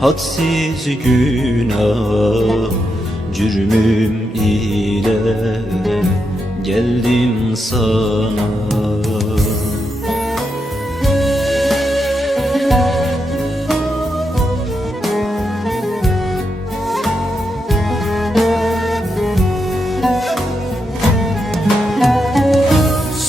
hadsiz günah. Cürmüm ile geldim sana.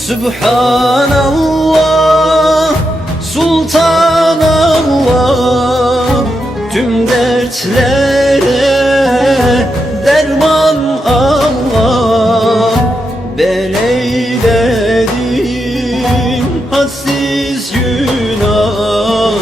Subhanallah Sultanallah dertlere derman Allah Ben eyledim. Hadsiz günah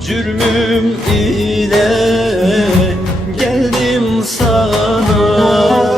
Cürmüm ile geldim sana.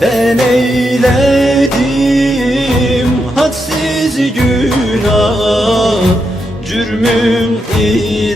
Ben eyledim. Hadsiz günah Cürmüm ile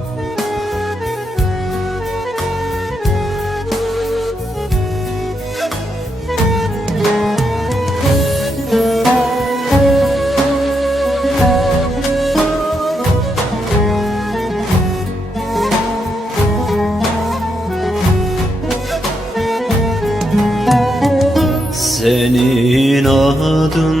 Senin adın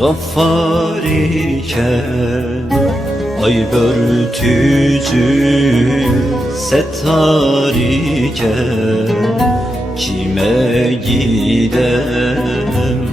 Gaffar iken Ay börtücü settar iken Kime gidem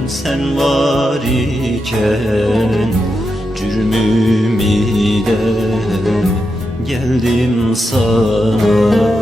sen var iken Cürmüm ile geldim sana.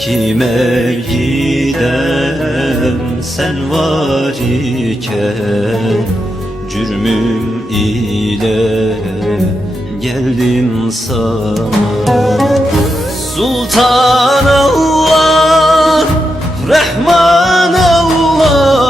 Kime gidem sen var iken Cürmüm ile geldim sana. Sultan Allah, Rahman Allah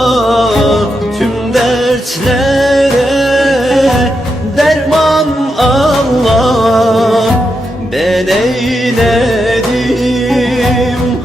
Tüm dertlere derman Allah. Ben eyledim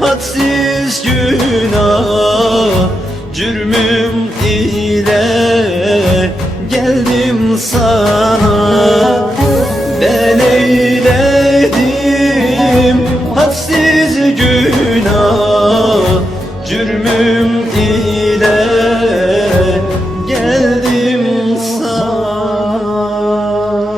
hadsiz günah Cürmüm